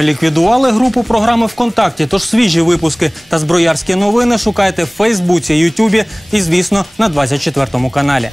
Ми ліквідували групу програми ВКонтакті, тож свіжі випуски та зброярські новини шукайте в Фейсбуці, Ютубі і, звісно, на 24 каналі.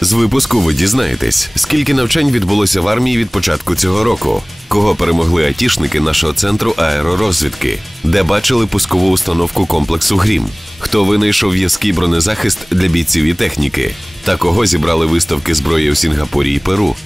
З випуску ви дізнаєтесь, скільки навчань відбулося в армії від початку цього року, кого перемогли айтішники нашого центру аеророзвідки, де бачили пускову установку комплексу Грім, хто винайшов в'язкий бронезахист для бійців і техніки, та кого зібрали виставки зброї у Сінгапурі і Перу.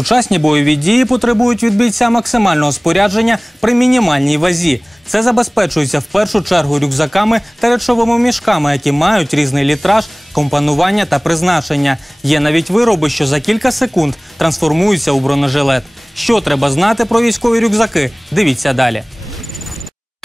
Сучасні бойові дії потребують від бійця максимального спорядження при мінімальній вазі. Це забезпечується в першу чергу рюкзаками та речовими мішками, які мають різний літраж, компонування та призначення. Є навіть вироби, що за кілька секунд трансформуються у бронежилет. Що треба знати про військові рюкзаки? Дивіться далі.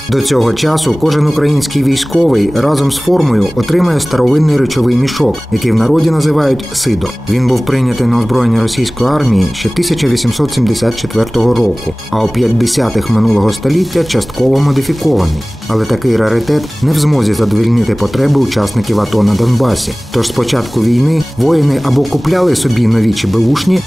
До цього часу кожен український військовий разом з формою отримає старовинний речовий мішок, який в народі називають сидор. Він був прийнятий на озброєння російської армії ще 1874 року, а у 50-х минулого століття частково модифікований. Але такий раритет не в змозі задовільнити потреби учасників АТО на Донбасі. Тож з початку війни воїни або купляли собі нові ЧБУшні,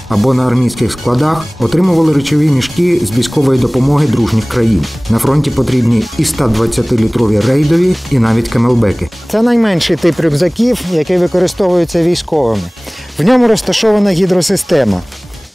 або на армійських складах отримували речові мішки з військової допомоги дружніх країн. На фронті потрібні і 120-літрові рейдові, і навіть камелбеки. Це найменший тип рюкзаків, який використовується військовими. В ньому розташована гідросистема.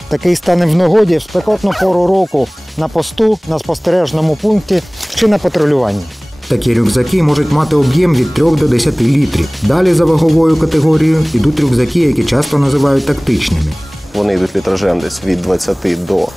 Такий стане в нагоді в спекотну пору року на посту, на спостережному пункті чи на патрулюванні. Такі рюкзаки можуть мати об'єм від 3 до 10 літрів. Далі за ваговою категорією йдуть рюкзаки, які часто називають тактичними. Вони йдуть літражем десь від 20 до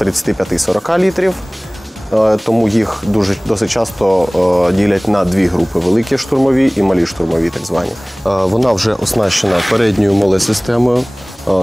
35-40 літрів. Е, Тому їх дуже досить часто е, ділять на дві групи: великі штурмові і малі штурмові, так звані. Е, Вона вже оснащена передньою моле-системою.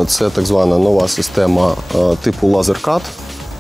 Це так звана нова система типу лазеркат,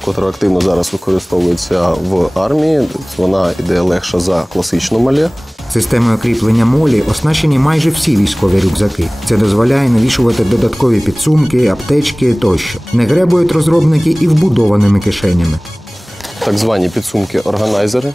котра активно зараз використовується в армії. Вона йде легша за класичну мале. Системою кріплення молі оснащені майже всі військові рюкзаки. Це дозволяє навішувати додаткові підсумки, аптечки тощо. Не гребують розробники і вбудованими кишенями. так звані підсумки-органайзери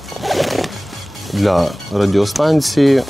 для радіостанції, е,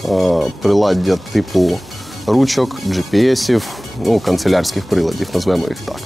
приладдя типу ручок, GPS-ів, ну, канцелярських приладів, назвемо їх так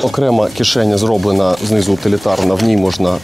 Е, Окрема кишеня зроблена знизу утилітарна, в ній можна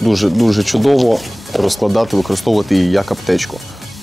дуже, дуже чудово розкладати, використовувати її як аптечку.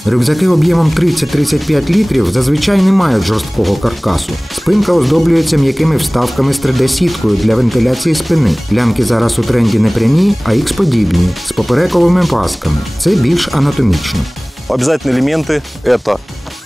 Рюкзаки об'ємом 30-35 літрів зазвичай не мають жорсткого каркасу. Спинка оздоблюється м'якими вставками з 3D-сіткою для вентиляції спини. Лямки зараз у тренді не прямі, а X-подібні, з поперековими пасками. Це більш анатомічно. Обязательные элементы – это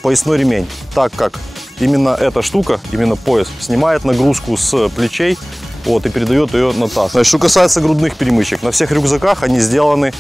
поясной ремень, так как именно эта штука, именно пояс, снимает нагрузку с плечей вот, и передает ее на таз. Значит, что касается грудных перемычек, на всех рюкзаках они сделаны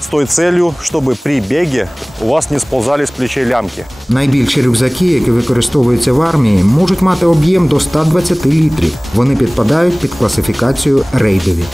с той целью, чтобы при беге у вас не сползали с плечей лямки. Найбільші рюкзаки, які використовуються в армії, можуть мати об'єм до 120 літрів. Вони підпадають під класифікацію рейдові.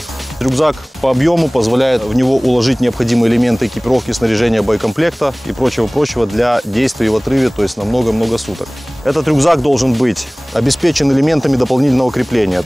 Рюкзак по объему позволяет в него уложить необходимые элементы экипировки, снаряжения, боекомплекта и прочего-прочего для действий в отрыве, то есть на много-много суток. Этот рюкзак должен быть обеспечен элементами дополнительного крепления.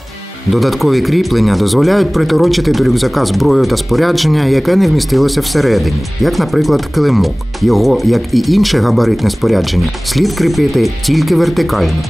Додаткові кріплення дозволяють приторочити до рюкзака зброю та спорядження, яке не вмістилося всередині, як, наприклад, килимок. Його, як і інше габаритне спорядження, слід кріпити тільки вертикально.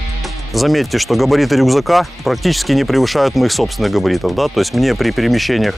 Заметьте, что габариты рюкзака практически не превышают моих собственных габаритов. Да? То есть мне при перемещениях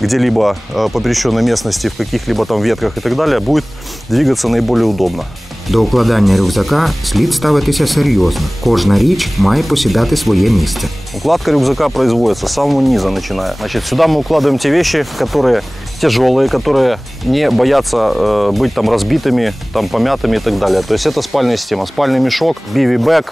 где-либо э, по пересеченной местности, в каких-либо там ветках и так далее, будет двигаться наиболее удобно. До укладання рюкзака слід ставитися серйозно. Кожна річ має посідати своє місце. Укладка рюкзака производится с самого низа начиная. Значит, сюда мы укладываем те вещи, которые тяжелые, которые не боятся э, быть там разбитыми, там помятыми и так далее. То есть это спальная система. Спальный мешок, биви-бэк,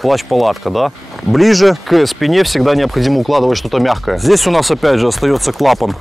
плащ-палатка, да. Ближе к спине всегда необходимо укладывать что-то мягкое. Здесь у нас опять же остается клапан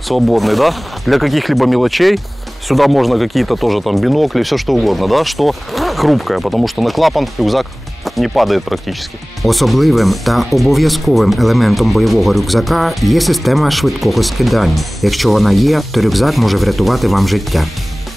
свободный, да, для каких-либо мелочей. Сюда можно какие-то тоже там бинокли, все что угодно, да, что хрупкое, потому что на клапан рюкзак не падает практически. Особливим та обов'язковим елементом бойового рюкзака є система швидкого скидання. Якщо вона є, то рюкзак може врятувати вам життя.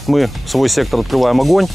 Мы свой сектор открываем огонь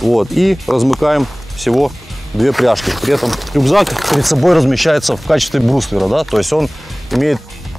вот, и размыкаем всего две пряжки. При этом рюкзак перед собой размещается в качестве бруствера, да, то есть он имеет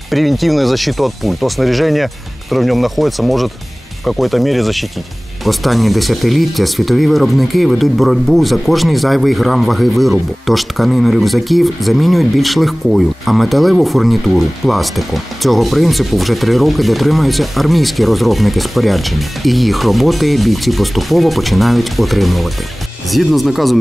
превентивную защиту от пуль. То снаряжение, которое в нем находится, может в какой-то мере защитить. Останні десятиліття світові виробники ведуть боротьбу за кожний зайвий грам ваги виробу. Тож тканину рюкзаків замінюють більш легкою, а металеву фурнітуру пластику. Цього принципу вже три роки дотримуються армійські розробники спорядження, і їх роботи бійці поступово починають отримувати. Згідно з наказом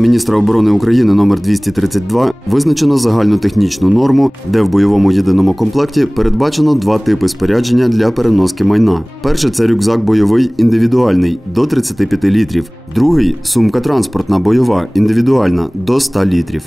міністра оборони України номер 232 визначено загальну технічну норму, де в бойовому єдиному комплекті передбачено два типи спорядження для переноски майна. Перший це рюкзак бойовий індивідуальний до 35 літрів, другий сумка транспортна бойова індивідуальна до 100 літрів.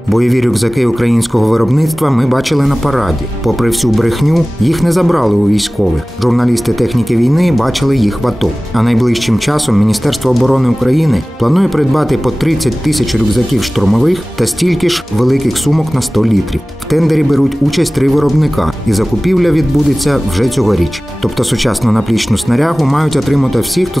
Бойові рюкзаки українського виробництва ми бачили на параді. Попри всю брехню, їх не забрали у військових. Журналісти техніки війни бачили їх в АТО. А найближчим часом Міністерство оборони України планує придбати по 30 тисяч рюкзаків штурмових та стільки ж великих сумок на 100 літрів. В тендері беруть участь три виробника, і закупівля відбудеться вже цьогоріч. Тобто сучасну наплічну снарягу мають отримати всі, хто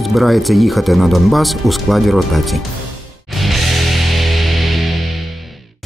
збирається їхати на Донбас у складі ротацій.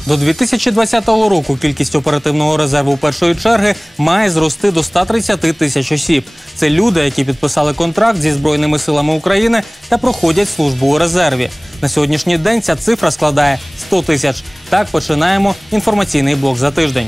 До 2020 року кількість оперативного резерву першої черги має зрости до 130 тисяч осіб. Це люди, які підписали контракт зі збройними силами України та проходять службу у резерві. На сьогоднішній день ця цифра складає 100 тисяч. Так починаємо інформаційний блок за тиждень.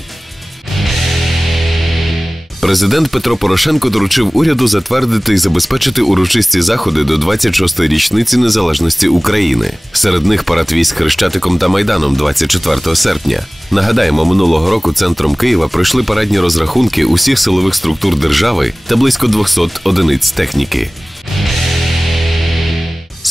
Президент Петро Порошенко доручив уряду затвердити і забезпечити урочисті заходи до 26-ї річниці незалежності України. Серед них парад військ Хрещатиком та Майданом 24 серпня. Нагадаємо, минулого року центром Києва пройшли парадні розрахунки усіх силових структур держави та близько 200 одиниць техніки.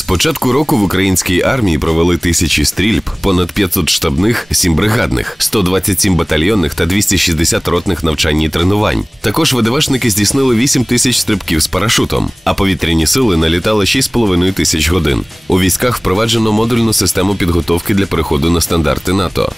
З початку року в українській армії провели тисячі стрільб, понад 500 штабних, 7 бригадних, 127 батальйонних та 260 ротних навчань і тренувань. Також ВДВшники здійснили 8 тисяч стрибків з парашутом, а повітряні сили налітали 6,5 тисяч годин. У військах впроваджено модульну систему підготовки для переходу на стандарти НАТО.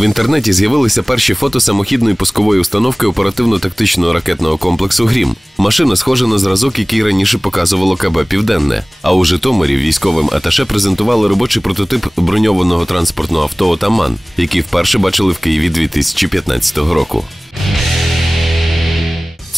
В інтернеті з'явилися перші фото самохідної пускової установки оперативно-тактичного ракетного комплексу Грім. Машина схожа на зразок, який раніше показувало КБ Південне. А у Житомирі військовим аташе презентували робочий прототип броньованого транспортного авто Отаман, який вперше бачили в Києві 2015 року.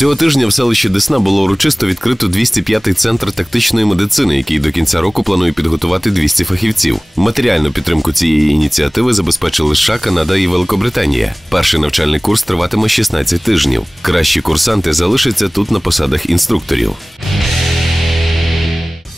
Цього тижня в селищі Десна було урочисто відкрито 205-й центр тактичної медицини, який до кінця року планує підготувати 200 фахівців. Матеріальну підтримку цієї ініціативи забезпечили США, Канада і Великобританія. Перший навчальний курс триватиме 16 тижнів. Кращі курсанти залишаться тут на посадах інструкторів.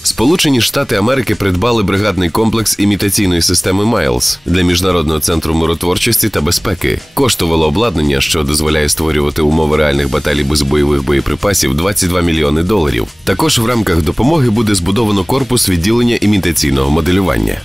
Сполучені Штати Америки придбали бригадний комплекс імітаційної системи Майлз для міжнародного центру миротворчості та безпеки. Коштувало обладнання, що дозволяє створювати умови реальних баталій без бойових боєприпасів 22 мільйони доларів. Також в рамках допомоги буде збудовано корпус відділення імітаційного моделювання.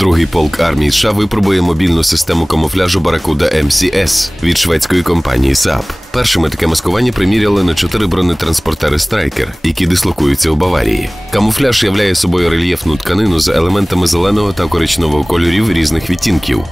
Другий полк армії США випробує мобільну систему камуфляжу Баракуда МСС від шведської компанії Сааб. Першими таке маскування приміряли на чотири бронетранспортери Страйкер, які дислокуються у Баварії. Камуфляж являє собою рельєфну тканину з елементами зеленого та коричневого кольорів різних відтінків.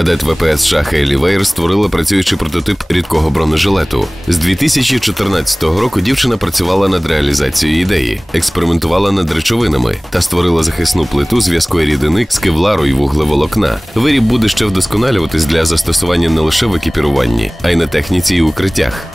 Кадет ВПС США Хейлі Вейр створила працюючий прототип рідкого бронежилету. З 2014 року дівчина працювала над реалізацією ідеї, експериментувала над речовинами та створила захисну плиту з в'язкої рідини з кевлару і вуглеволокна. Виріб буде ще вдосконалюватись для застосування не лише в екіпіруванні, а й на техніці і укриттях.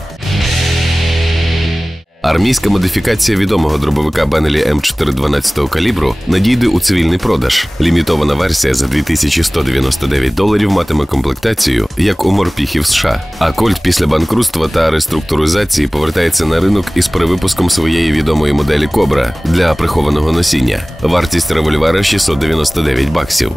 Армійська модифікація відомого дробовика Бенелі М4 12 калібру надійде у цивільний продаж. Лімітована версія за 2199 доларів матиме комплектацію, як у морпіхів США. А Кольт після банкрутства та реструктуризації повертається на ринок із перевипуском своєї відомої моделі Кобра для прихованого носіння. Вартість револьвера 699 баксів.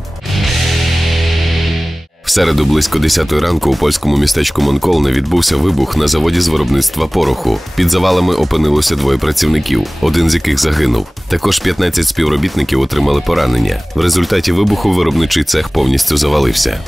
Середу близько 10 ранку у польському містечку Монколне відбувся вибух на заводі з виробництва пороху. Під завалами опинилося двоє працівників, один з яких загинув. Також 15 співробітників отримали поранення. В результаті вибуху виробничий цех повністю завалився.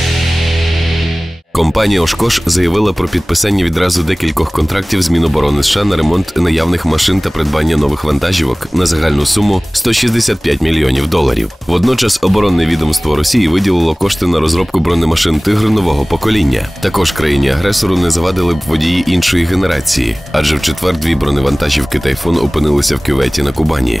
Компанія Ошкош заявила про підписання відразу декількох контрактів з Міноборони США на ремонт наявних машин та придбання нових вантажівок на загальну суму 165 мільйонів доларів. Водночас оборонне відомство Росії виділило кошти на розробку бронемашин тигр нового покоління. Також країні агресору не завадили б водії іншої генерації, адже в четвер дві броневантажівки Тайфун опинилися в кюветі на Кубані.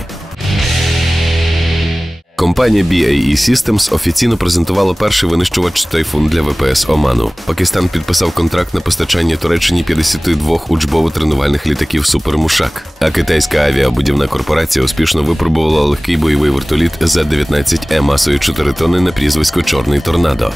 Компанія BAE Systems офіційно презентувала перший винищувач тайфун для ВПС Оману. Пакистан підписав контракт на постачання Туреччині 52 учбово-тренувальних літаків Супермушак. А китайська авіабудівна корпорація успішно випробувала легкий бойовий вертоліт за 19 е масою 4 тонни на прізвисько Чорний торнадо.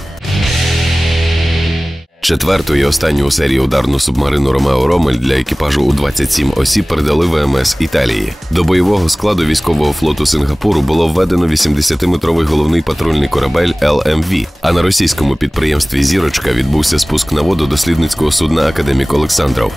Четверту і останню серію ударну субмарину Ромео Ромель для екіпажу у 27 осіб передали ВМС Італії. До бойового складу військового флоту Сингапуру було введено 80-метровий головний патрульний корабель ЛМВ. А на російському підприємстві Зірочка відбувся спуск на воду дослідницького судна Академік Олександров.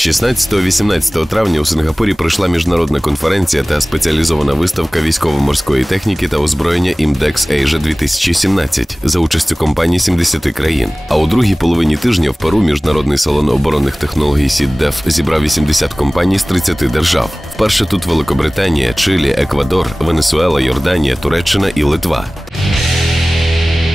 16-18 травня у Сингапурі пройшла міжнародна конференція та спеціалізована виставка військово-морської техніки та озброєння Імдекс Asia 2017 за участю компаній 70 країн. А у другій половині тижня в Перу міжнародний салон оборонних технологій СІДДЕФ зібрав 80 компаній з 30 держав. Вперше тут Великобританія, Чилі, Еквадор, Венесуела, Йорданія, Туреччина і Литва.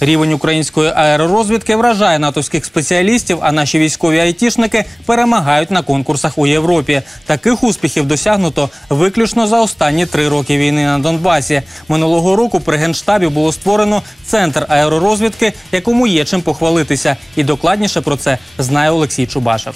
Рівень української аеророзвідки вражає натовських спеціалістів, а наші військові айтішники перемагають на конкурсах у Європі. Таких успіхів досягнуто виключно за останні три роки війни на Донбасі. Минулого року при генштабі було створено центр аеророзвідки, якому є чим похвалитися. І докладніше про це знає Олексій Чубашев.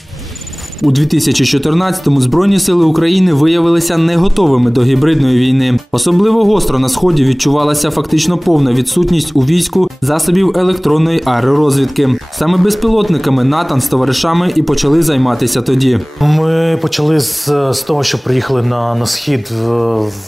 У 2014-му Збройні сили України виявилися не готовими до гібридної війни. Особливо гостро на сході відчувалася фактично повна відсутність у війську засобів електронної аеророзвідки. Саме безпілотниками Натан з товаришами і почали займатися тоді. Ми почали з, з того, що приїхали на, на схід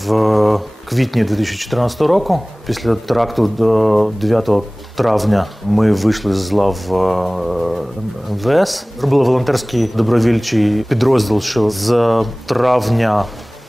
в, квітні 2014 року. Після теракту до 9 травня ми вийшли з лав е, МВС. Робили волонтерський добровільчий підрозділ, що з травня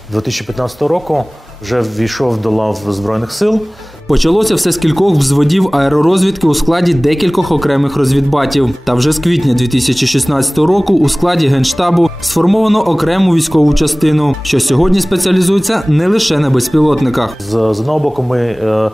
2015 року вже війшов до лав Збройних сил. Почалося все з кількох взводів аеророзвідки у складі декількох окремих розвідбатів. Та вже з квітня 2016 року у складі генштабу сформовано окрему військову частину, що сьогодні спеціалізується не лише на безпілотниках. З, з одного боку, ми е, е,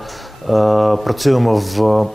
працюємо в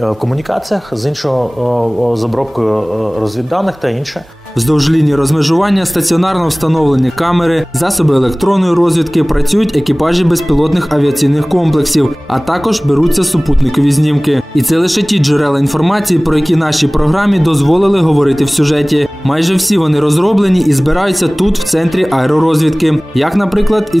комунікаціях, з іншого е, з обробкою е, розвідданих та інше. Вздовж лінії розмежування стаціонарно встановлені камери, засоби електронної розвідки, працюють екіпажі безпілотних авіаційних комплексів, а також беруться супутникові знімки. І це лише ті джерела інформації, про які нашій програмі дозволили говорити в сюжеті. Майже всі вони розроблені і збираються тут, в центрі аеророзвідки, як, наприклад, і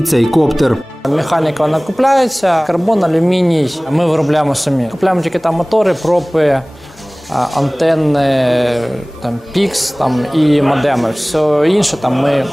цей коптер. Механіка вона купляється, карбон, алюміній. Ми виробляємо самі. Купляємо тільки там мотори, пропи, антенни, там пікс там і модеми. Все інше там ми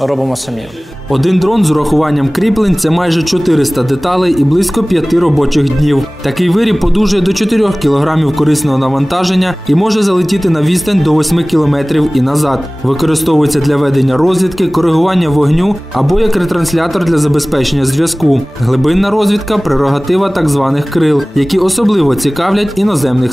робимо самі. Один дрон з урахуванням кріплень це майже 400 деталей і близько 5 робочих днів. Такий виріб подужує до 4 кг корисного навантаження і може залетіти на відстань до 8 км і назад. Використовується для ведення розвідки, коригування вогню або як ретранслятор для забезпечення зв'язку. Глибинна розвідка прерогатива так званих крил, які особливо цікавлять іноземних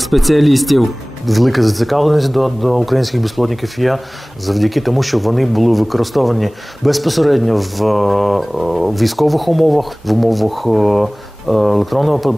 спеціалістів. Велика зацікавленість до, до українських безпілотників є завдяки тому, що вони були використовані безпосередньо в е, військових умовах, в умовах е, електронного по-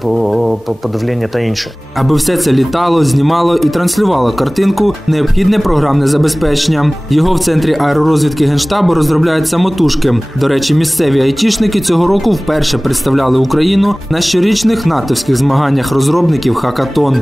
по- подавлення та інше. Аби все це літало, знімало і транслювало картинку, необхідне програмне забезпечення. Його в центрі аеророзвідки генштабу розробляють самотужки. До речі, місцеві айтішники цього року вперше представляли Україну на щорічних натовських змаганнях розробників Хакатон.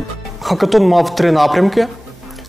Хакатон мав три напрямки: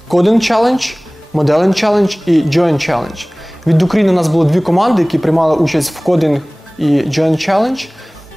Coding Challenge, Modeling Challenge і Joint Challenge. Від України у нас було дві команди, які приймали участь в Coding і Joint Challenge.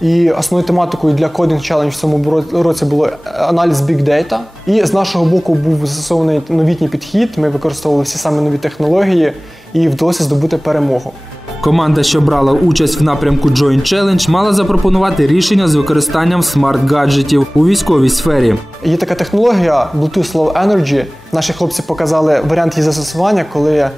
І основною тематикою для Coding Challenge в цьому році було аналіз Big Data. І з нашого боку був застосований новітній підхід. Ми використовували всі саме нові технології і вдалося здобути перемогу. Команда, що брала участь в напрямку Joint Challenge, мала запропонувати рішення з використанням смарт-гаджетів у військовій сфері. Є така технологія Bluetooth Low Energy. Наші хлопці показали варіант її застосування, коли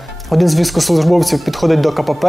один з військовослужбовців підходить до КПП,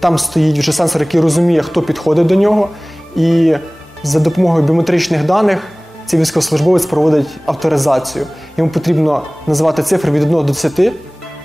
там стоїть вже сенсор, який розуміє, хто підходить до нього, і за допомогою біометричних даних цей військовослужбовець проводить авторизацію. Йому потрібно називати цифри від 1 до 10.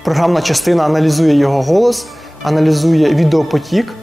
Програмна частина аналізує його голос, аналізує відеопотік,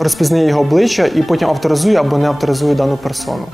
розпізнає його обличчя і потім авторизує або не авторизує дану персону.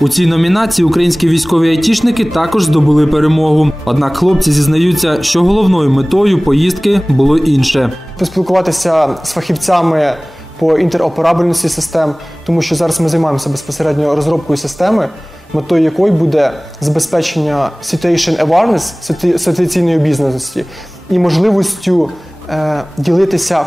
У цій номінації українські військові айтішники також здобули перемогу. Однак хлопці зізнаються, що головною метою поїздки було інше. поспілкуватися з фахівцями по інтероперабельності систем, тому що зараз ми займаємося безпосередньо розробкою системи, метою якої буде забезпечення situation awareness, ситуаційної обізнаності і можливістю е, ділитися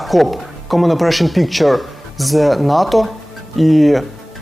КОП Common Operation Picture з НАТО і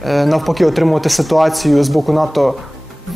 е, навпаки отримувати ситуацію з боку НАТО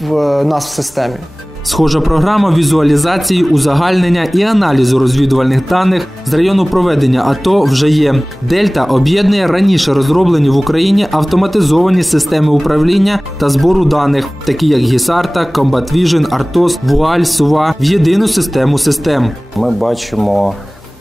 в нас в системі. Схожа програма візуалізації, узагальнення і аналізу розвідувальних даних з району проведення АТО вже є. Дельта об'єднує раніше розроблені в Україні автоматизовані системи управління та збору даних, такі як Гісарта, Combat Vision, Artos, Вуаль, Сува, в єдину систему систем. Ми бачимо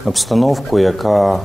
обстановку, яка е,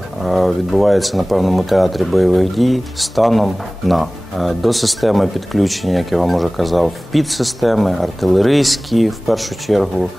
відбувається на певному театрі бойових дій станом на Е, до системи підключення, як я вам уже казав, підсистеми, артилерійські, в першу чергу,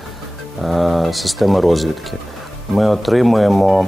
е, системи розвідки. Ми отримуємо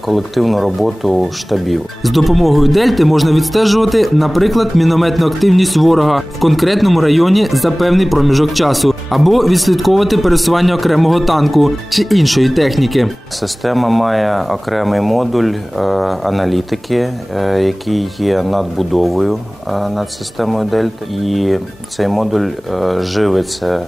колективну роботу штабів. З допомогою дельти можна відстежувати, наприклад, мінометну активність ворога в конкретному районі за певний проміжок часу, або відслідковувати пересування окремого танку чи іншої техніки. Система має окремий модуль е, аналітики, е, який є надбудовою е, над системою Дельта. І цей модуль е, живиться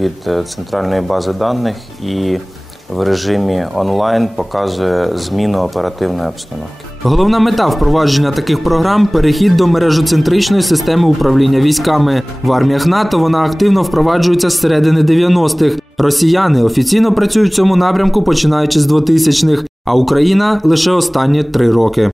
від е, центральної бази даних і в режимі онлайн показує зміну оперативної обстановки. Головна мета впровадження таких програм перехід до мережоцентричної системи управління військами. В арміях НАТО вона активно впроваджується з середини 90-х. Росіяни офіційно працюють в цьому напрямку починаючи з 2000-х, а Україна лише останні три роки.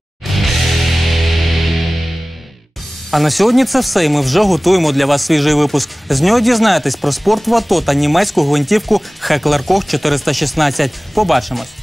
А на сьогодні це все. І ми вже готуємо для вас свіжий випуск. З нього дізнаєтесь про спорт в АТО та німецьку гвинтівку Heckler Koch 416. Побачимось.